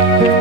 Bye.